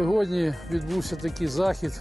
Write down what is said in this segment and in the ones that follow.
Сьогодні відбувся такий захід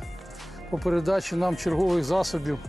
по передачі нам чергових засобів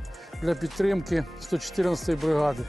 для підтримки 114-ї бригади.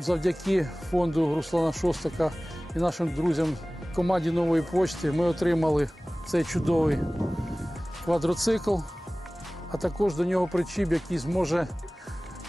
Завдяки фонду Руслана Шостака і нашим друзям команді нової почти ми отримали цей чудовий квадроцикл, а також до нього причіп, який зможе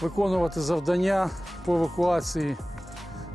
виконувати завдання по евакуації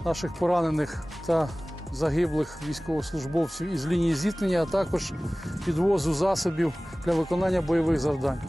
наших поранених та загиблих військовослужбовців із лінії зіткнення, а також підвозу засобів для виконання бойових завдань.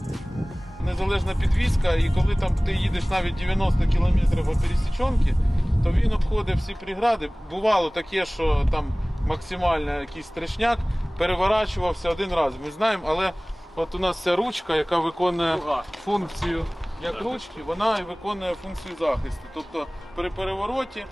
незалежна підвізка, і коли там ти їдеш навіть 90 км по пересічонки, то він обходить всі прегради. Бувало таке, що там максимально якийсь страшняк переворачувався один раз. Ми знаємо, але от у нас ця ручка, яка виконує функцію як ручки, вона і виконує функцію захисту. Тобто при перевороті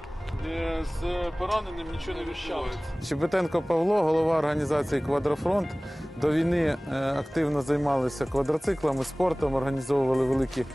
з пораненим нічого не відбувається. Щебетенко Павло, голова організації Квадрофронт. До війни е, активно займалися квадроциклами, спортом, організовували великі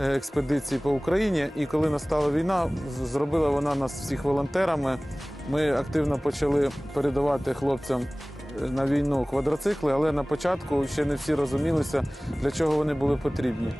е, експедиції по Україні. І коли настала війна, зробила вона нас всіх волонтерами. Ми активно почали передавати хлопцям е, на війну квадроцикли, але на початку ще не всі розумілися, для чого вони були потрібні.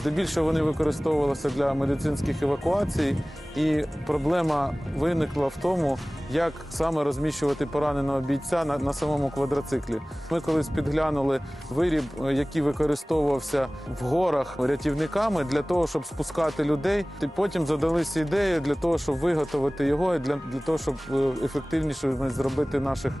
Здебільшого вони використовувалися для медицинських евакуацій, і проблема виникла в тому, як саме розміщувати пораненого бійця на, на самому квадроциклі. Ми колись підглянули виріб, е, який використовувався в горах рятівниками для того, щоб спускати людей. І потім задалися ідеї для того, щоб виготовити його, і для, для того, щоб е, ефективніше зробити наших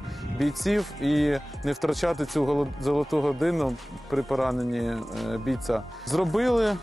бійців і не втрачати цю золоту годину при пораненні е, бійця. Зробили,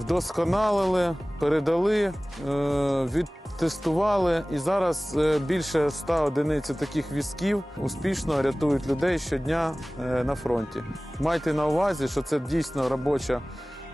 вдосконалили, передали, е, відтестували. І зараз е, більше 100 одиниць таких візків успішно рятують людей щодня е, на фронті. Майте на увазі, що це дійсно робоча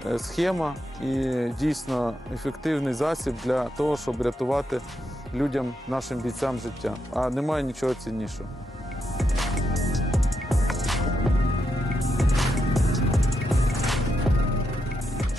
е, схема і дійсно ефективний засіб для того, щоб рятувати людям, нашим бійцям життя. А немає нічого ціннішого.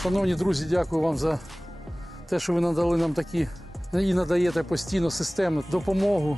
Шановні друзі, дякую вам за те, що ви надали нам такі і надаєте постійно системну допомогу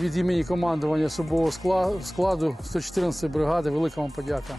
від імені командування особового скла- складу 114 бригади. Велика вам подяка.